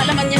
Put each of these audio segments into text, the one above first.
kaalaman yan, Dadil.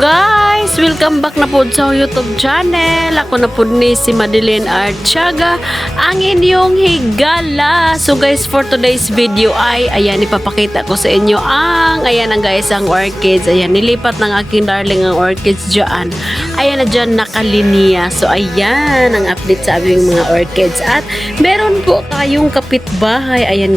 Guys! Welcome back na po sa YouTube channel. Ako na po ni si Madeline Artiaga, ang inyong higala. So guys, for today's video ay, ayan, ipapakita ko sa inyo ang, ayan ang guys, ang orchids. Ayan, nilipat ng aking darling ang orchids dyan. Ayan na dyan nakalinya. So ayan, ang update sa aming mga orchids. At meron po tayong kapitbahay. Ayan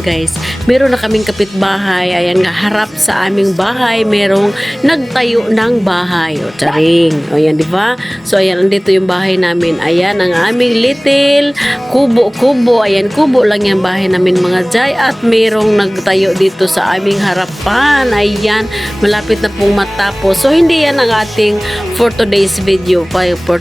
guys, meron na kaming kapitbahay. Ayan nga, harap sa aming bahay, merong nagtayo ng bahay. O, charing. O, yan, di ba? So, ayan, andito yung bahay namin. Ayan, ang aming little kubo-kubo. Ayan, kubo lang yung bahay namin mga jay. At merong nagtayo dito sa aming harapan. Ayan, malapit na pong matapos. So, hindi yan ang ating for today's video. For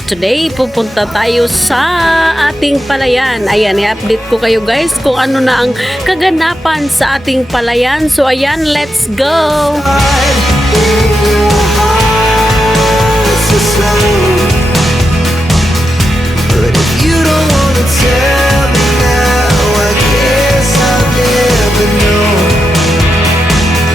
today, pupunta tayo sa ating palayan. Ayan, i-update ko kayo guys kung ano na ang kaganapan sa ating palayan. So, ayan, let's go! But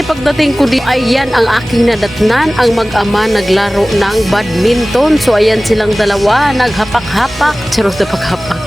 Jay, pagdating ko dito, ayan ang aking nadatnan, ang mag-ama naglaro ng badminton. So ayan silang dalawa, naghapak-hapak, charot na paghapak.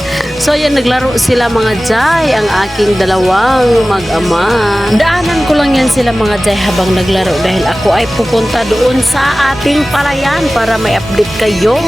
So ayan, naglaro sila mga Jay, ang aking dalawang mag-ama. Daanan ko lang yan sila mga Jay habang naglaro dahil ako ay pupunta doon sa ating palayan para may update kayo.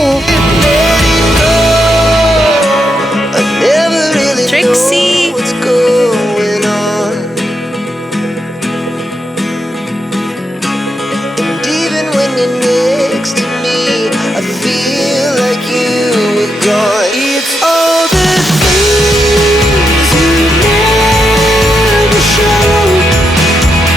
Trixie. know what's going on. And even when you're next to me, I feel like you were gone.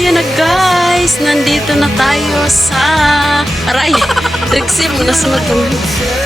Ayan na guys, nandito na tayo sa Aray, Trixie mo na sa matong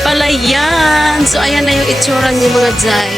palayan. So ayan na yung itsura niya mga Jai.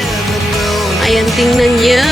Ayan, tingnan niyo.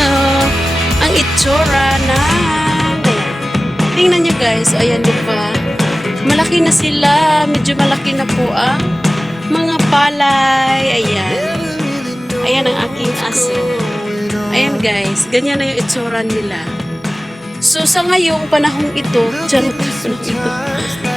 Ang itsura na. Tingnan niyo guys, ayan di ba? Malaki na sila, medyo malaki na po ang mga palay. Ayan. Ayan ang aking aso. Ayan guys, ganyan na yung itsura nila. So sa ngayong panahong ito, panahong ito,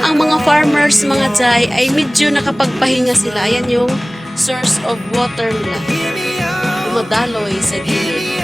ang mga farmers, mga jay, ay medyo nakapagpahinga sila. Ayan yung source of water nila. Dumadaloy sa gilid.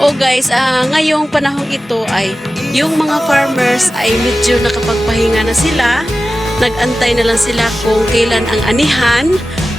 O guys, ah, ngayong panahong ito ay yung mga farmers ay medyo nakapagpahinga na sila. Nagantay na lang sila kung kailan ang anihan.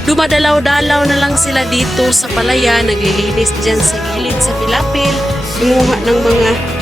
Dumadalaw-dalaw na lang sila dito sa palaya, naglilinis dyan sa gilid, sa pilapil, kumuha ng mga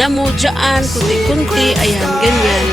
damo dyan, kunti-kunti, ayan, ganyan.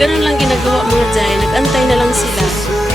Ganun lang ginagawa mga jay, nag-antay na lang sila.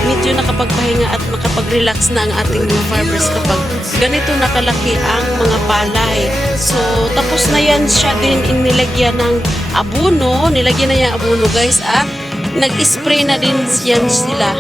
Medyo nakapagpahinga at makapag-relax na ang ating mga farmers kapag ganito nakalaki ang mga palay. So, tapos na yan siya din inilagyan ng abuno, nilagyan na yan abuno guys, at nag-spray na din yan sila.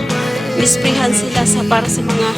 Nisprayhan sila sa para sa mga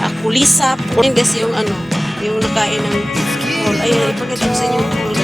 uh, kulisap. Yan guys yung ano, yung nakain ng kuhol. Ayan, ipakita ko sa inyo yung guys.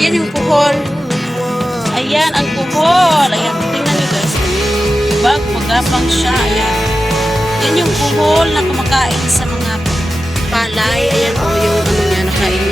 Yan yung kuhol. Ayan ang kuhol. Ayan, tingnan nyo guys. Diba? Magapang siya. Ayan. Yan yung kuhol na kumakain sa mga palay. Ayan o, yung ano niya, nakain.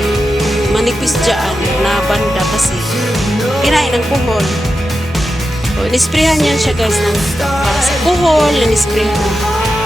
Manipis dyan na banda kasi. Kinain ng kuhol. O, inisprehan yan siya guys ng, para sa kuhol. ko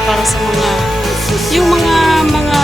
para sa mga, yung mga, mga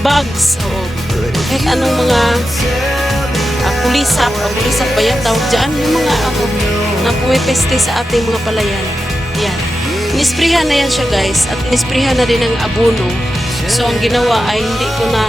bugs, o kahit anong mga pulisap, o pulisap ba yan tawag dyan, yung mga ano, na pumipeste sa ating mga palayan. Yan. Inisprehan na yan siya guys, at inisprehan na din ang abono. So ang ginawa ay hindi ko na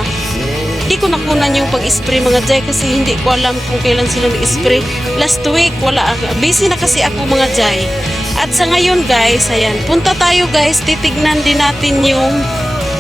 hindi ko nakunan yung pag-spray mga jay kasi hindi ko alam kung kailan sila nag-spray. Last week, wala. Busy na kasi ako mga jay. At sa ngayon guys, ayan, punta tayo guys, titignan din natin yung,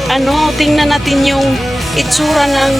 ano, tingnan natin yung itsura ng,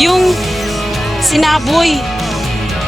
yung sinaboy.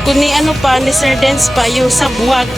Kung ni ano pa, ni Sir Dance pa, yung sabwag.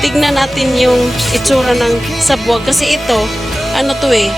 Tignan natin yung itsura ng sabwag. Kasi ito, ano to eh,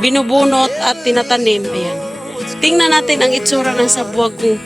binubunot at tinatanim. Ayan. Tingnan natin ang itsura ng sabwag kung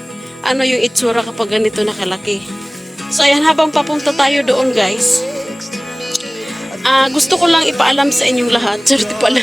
ano yung itsura kapag ganito nakalaki. So ayan, habang papunta tayo doon guys, ah gusto ko lang ipaalam sa inyong lahat. Charity pala.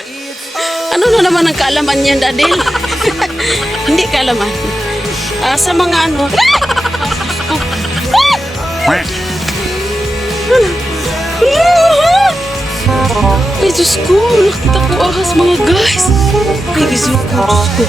Ano na naman ang kaalaman niyan, Dadil? Hindi kaalaman. Ah, sa mga ano, Ay, Diyos ko, nakita ko ahas mga guys. Ay, Diyos ko, Diyos ko.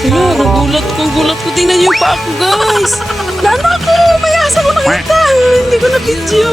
Hello, nagulat ko, gulat ko. Tingnan niyo pa ako, guys. Nana ko, may asa ko nakita. Hindi ko na-video.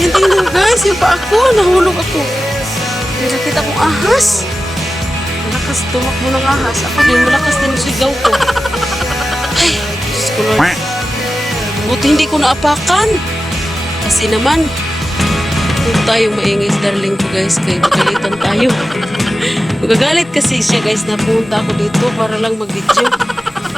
Yan, tingnan guys, yung pa ako. Nahulog ako. May nakita kong ahas. Malakas tumakbo ng ahas. Ako din, malakas din yung sigaw ko. Buti hindi ko naapakan. Kasi naman, kung tayo maingay sa darling ko guys, kaya magalitan tayo. Magagalit kasi siya guys na pumunta ako dito para lang mag-video.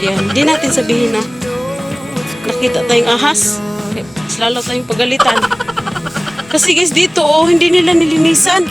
Yan, hindi natin sabihin na nakita tayong ahas. Lalo tayong pagalitan. Kasi guys dito, oh, hindi nila nilinisan.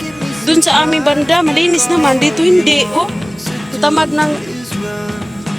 Doon sa aming banda, malinis naman. Dito hindi, oh. Tamad ng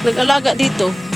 nag-alaga dito.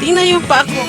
Tingnan niyo pa ako.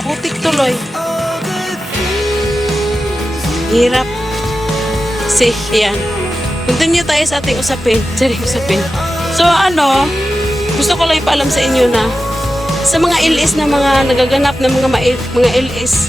Putik tuloy. Hirap. Si, ayan. Continue tayo sa ating usapin. Sorry, usapin. So, ano, gusto ko lang ipaalam sa inyo na sa mga LS na mga nagaganap na mga mga LS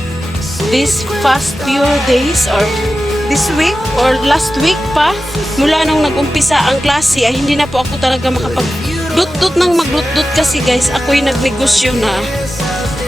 this past few days or this week or last week pa mula nung nag-umpisa ang klase ay hindi na po ako talaga makapag dut-dut nang magdut-dut kasi guys ako'y nagnegosyo na.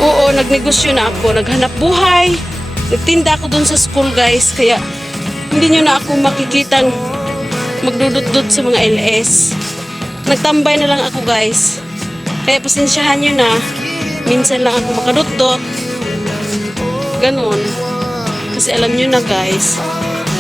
Oo nagnegosyo na ako. Naghanap buhay. Nagtinda ako dun sa school guys. Kaya hindi nyo na ako makikitang magdudut-dut sa mga LS nagtambay na lang ako guys. Kaya pasensyahan nyo na. Minsan lang ako makadut-dut ganon. Kasi alam nyo na guys.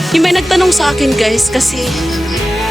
Yung may nagtanong sa akin guys kasi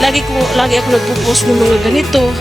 lagi ko lagi ako nagpo-post ng mga ganito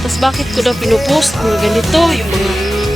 tapos bakit ko daw pinupost mga ganito yung mga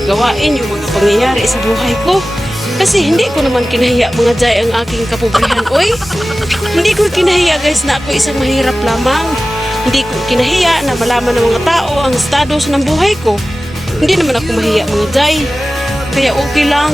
gawain yung mga pangyayari sa buhay ko? Kasi hindi ko naman kinahiya mga jay ang aking kapobrihan oy hindi ko kinahiya guys na ako isang mahirap lamang. Hindi ko kinahiya na malaman ng mga tao ang status ng buhay ko. Hindi naman ako mahiya mga jay. Kaya okay lang.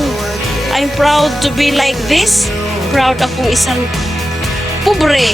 I'm proud to be like this. Proud akong isang pobre.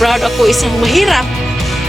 Proud ako isang mahirap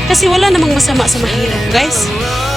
kasi wala namang masama sa mahirap, guys.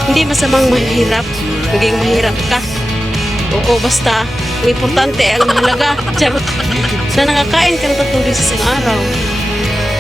Hindi masamang mahirap. Maging mahirap ka. Oo, basta. Ang importante ang mahalaga. Charot. Na nakakain ka ng tatlong beses araw.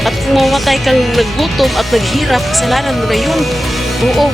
At kung mamatay kang naggutom at naghirap, kasalanan mo na yun. Oo.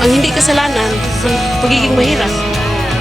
Ang hindi kasalanan, ang pagiging mahirap.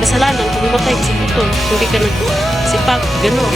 Kasalanan kung mamatay ka sa gutom. Hindi ka nagsipag. Ganon.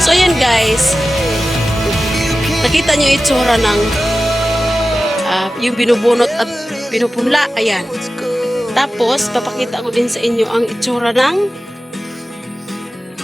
So, ayan guys. Nakita niyo yung itsura ng yung binubunot at pinupunla. Ayan. Tapos, papakita ko din sa inyo ang itsura ng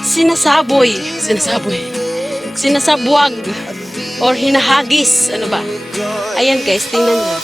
sinasaboy. Sinasaboy. Sinasabwag. Or hinahagis. Ano ba? Ayan guys, tingnan nyo.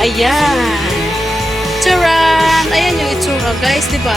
Ayan. Charan! Ayan yung itsura guys, di ba?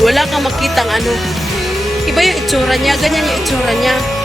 Wala kang makitang ano. Iba yung itsura niya. Ganyan yung itsura niya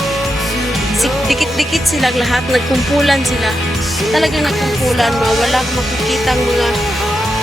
dikit-dikit silang lahat, nagkumpulan sila. Talagang nagkumpulan, wala kang makikitang mga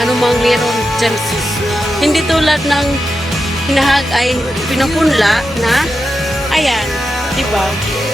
anumang meron dyan. Hindi tulad ng hinahag ay pinupunla na, ayan, di ba?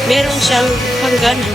Meron siyang hangganan.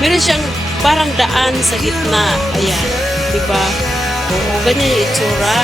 Meron siyang parang daan sa gitna, ayan, di ba? Oo, ganyan yung itsura.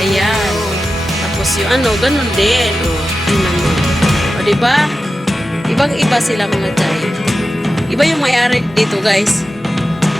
Ayan. Tapos yung ano, ganun din. O, tingnan mo. O, diba? Ibang-iba sila mga jay. Iba yung may-ari dito, guys.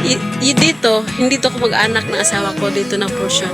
Y- y- dito, hindi to kamag-anak ng asawa ko dito na portion.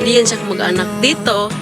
Hindi yan siya kamag-anak. Dito,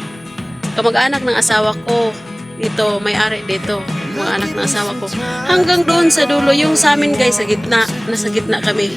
kamag-anak ng asawa ko. Dito, may-ari dito. Mga anak ng asawa ko. Hanggang doon sa dulo, yung sa amin guys, sa gitna. Nasa gitna kami.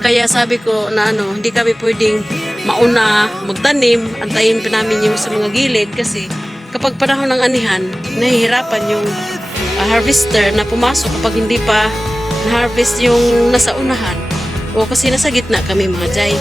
Kaya sabi ko na ano, hindi kami pwedeng mauna magtanim. Antayin pa namin yung sa mga gilid kasi kapag panahon ng anihan, nahihirapan yung ah, harvester na pumasok kapag hindi pa na-harvest yung nasa unahan. O kasi nasa gitna kami mga jay.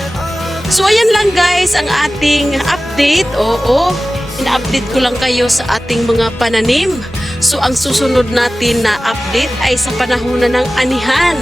So ayan lang guys ang ating update. Oo, ina-update ko lang kayo sa ating mga pananim. So ang susunod natin na update ay sa panahon na ng anihan.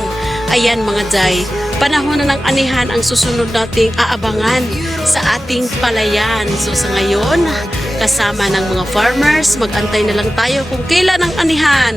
Ayan mga jay, panahon na ng anihan ang susunod nating aabangan sa ating palayan. So sa ngayon, kasama ng mga farmers, magantay na lang tayo kung kailan ang anihan.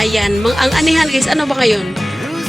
Ayan, ang anihan guys, ano ba ngayon?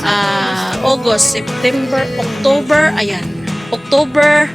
Ah, August, September, October, ayan. October,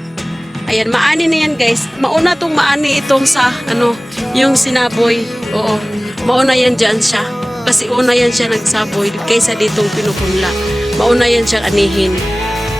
ayan, maani na yan guys. Mauna tong maani itong sa, ano, yung sinaboy. Oo, mauna yan dyan siya. Kasi una yan siya nagsaboy kaysa ditong pinupunla. Mauna yan siyang anihin.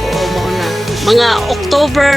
Oo, mauna. Mga October,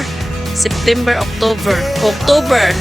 September, October. October,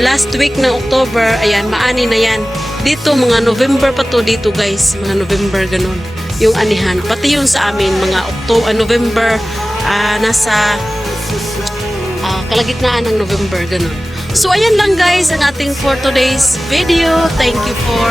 last week ng October, ayan, maani na yan. Dito, mga November pa to dito guys. Mga November, ganun. Yung anihan. Pati yung sa amin, mga October, November, ah, nasa ah, kalagitnaan ng November, ganun. So, ayan lang guys ang ating for today's video. Thank you for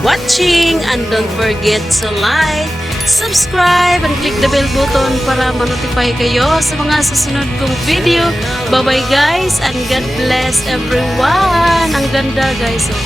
watching and don't forget to like, subscribe, and click the bell button para manotify kayo sa mga susunod kong video. Bye-bye guys and God bless everyone. Ang ganda guys. Oh.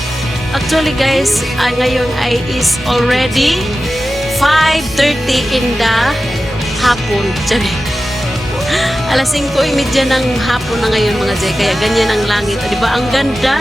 Actually guys, ah, ngayon ay is already 5.30 in the hapon. Diyan Alas 5.30 ng hapon na ngayon mga Jay. Kaya ganyan ang langit. Di ba? Ang ganda.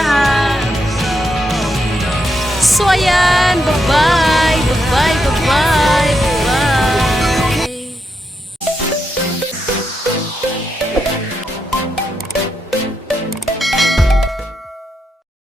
So ayan. Bye-bye. Bye-bye. Bye-bye.